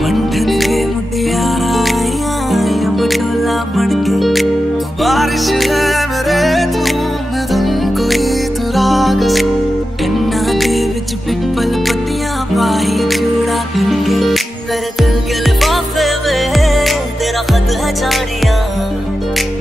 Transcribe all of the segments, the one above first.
منڈن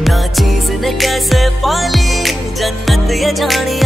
نا چیز نے کیسے پالی جنت یہ جھاڑیاں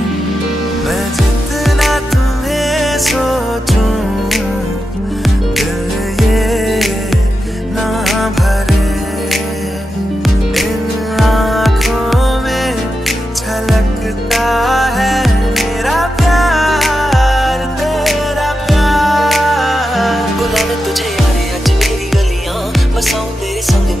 گلیاں، بساؤں تیرے سنگ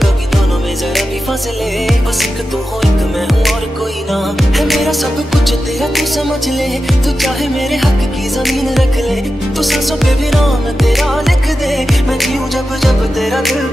کبھی دونوں میں ذرا بھی فاصلے۔ بس ایک تو ہو، ایک میں ہوں اور کوئی نہ۔ ہے میرا سب کچھ، تیرا تو سمجھ لے۔ تو چاہے میرے حق کی زمین رکھ لے۔ تو سانسوں پہ بھی رام تیرا لکھ دے۔ میں جیوں جب جب تیرا دل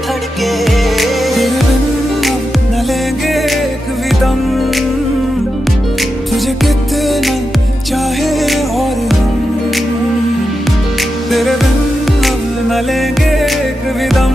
لیں گے ایک ودم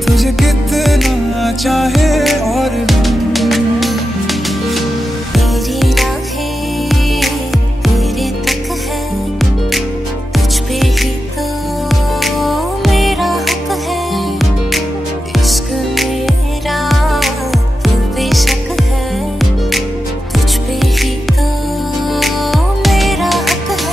تجھے کتنا چاہے اور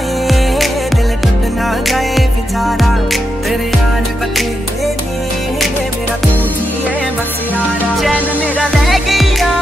ਏ ਦਿਲ ਟੁੱਟ ਨਾ ਜਾਏ ਵਿਚਾਰਾ। ਤੇਰੇ ਯਾਰ ਬਥੇਰੇ ਨੇ ਮੇਰਾ ਤੂੰ ਜੀ ਏ ਬਸ ਯਾਰਾ। ਚੈਨ ਮੇਰਾ ਲੈ ਗਈਆ,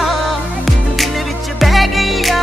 ਦਿਲ ਵਿੱਚ ਬਹਿ ਗਈਆ।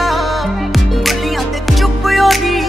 ਬੋਲੀਆਂ ਤੇ ਚੁੱਪ ਉਹਦੀ,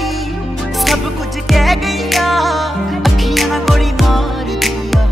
ਸਭ ਕੁਝ ਕਹਿ ਗਈਆ। ਅੱਖੀਆਂ ਨਾਲ ਗੋਲੀ ਮਾਰਦੀ ਆ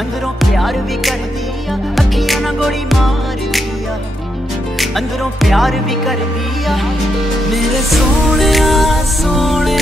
ਅੰਦਰੋਂ ਪਿਆਰ ਵੀ ਕਰਦੀ ਆ ਅੱਖੀਆਂ ਨਾਲ ਗੋਲੀ ਮਾਰਦੀ ਆ ਅੰਦਰੋਂ ਪਿਆਰ ਵੀ ਕਰਦੀ سونے سونے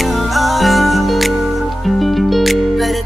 میرے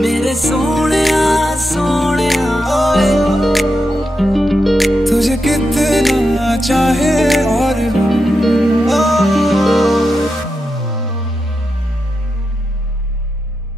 میرے سونے سونے تجھے کتنا چاہے